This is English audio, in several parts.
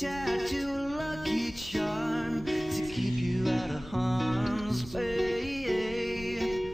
tied to a lucky charm to keep you out of harm's way.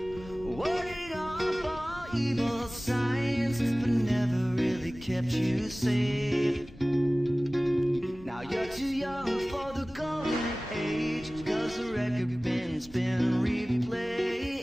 Warded off all evil signs, but never really kept you safe. Now you're too young for the golden age, cause the record bin's been replaced.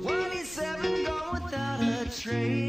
27 gone without a trace.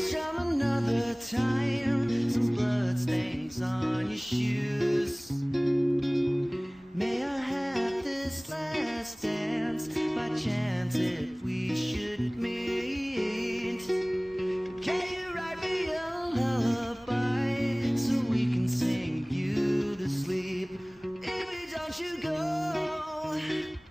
from another time Some blood stains on your shoes. May I have this last dance? By chance if we should meet. Can you write me a lullaby So we can sing you to sleep? If don't you go.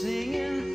Singing